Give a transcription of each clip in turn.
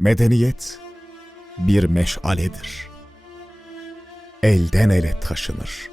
Medeniyet bir meşaledir. Elden ele taşınır.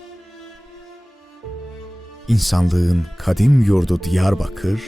İnsanlığın kadim yurdu Diyarbakır,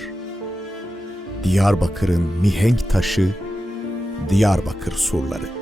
Diyarbakır'ın mihenk taşı, Diyarbakır surları.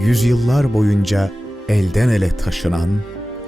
Yüzyıllar boyunca elden ele taşınan,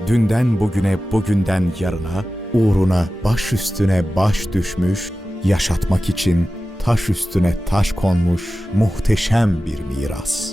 dünden bugüne, bugünden yarına, uğruna baş üstüne baş düşmüş, yaşatmak için taş üstüne taş konmuş muhteşem bir miras.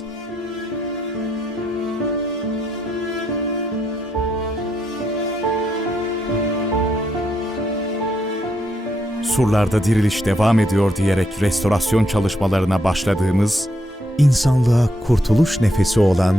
Surlarda diriliş devam ediyor diyerek restorasyon çalışmalarına başladığımız, insanlığa kurtuluş nefesi olan,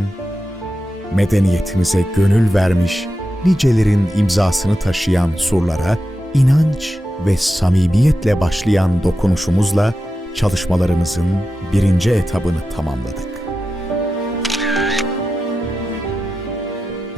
medeniyetimize gönül vermiş, nicelerin imzasını taşıyan surlara inanç ve samimiyetle başlayan dokunuşumuzla çalışmalarımızın birinci etabını tamamladık.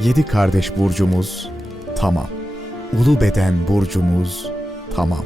Yedi kardeş burcumuz tamam. Ulu beden burcumuz tamam.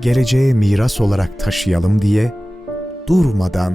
Geleceğe miras olarak taşıyalım diye durmadan,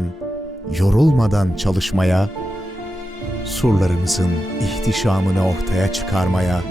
yorulmadan çalışmaya, surlarımızın ihtişamını ortaya çıkarmaya,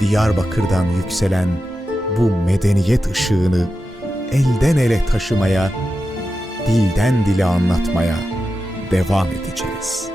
Diyarbakır'dan yükselen bu medeniyet ışığını elden ele taşımaya, dilden dile anlatmaya devam edeceğiz.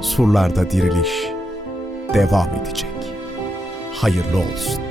Surlarda diriliş devam edecek. Hayırlı olsun.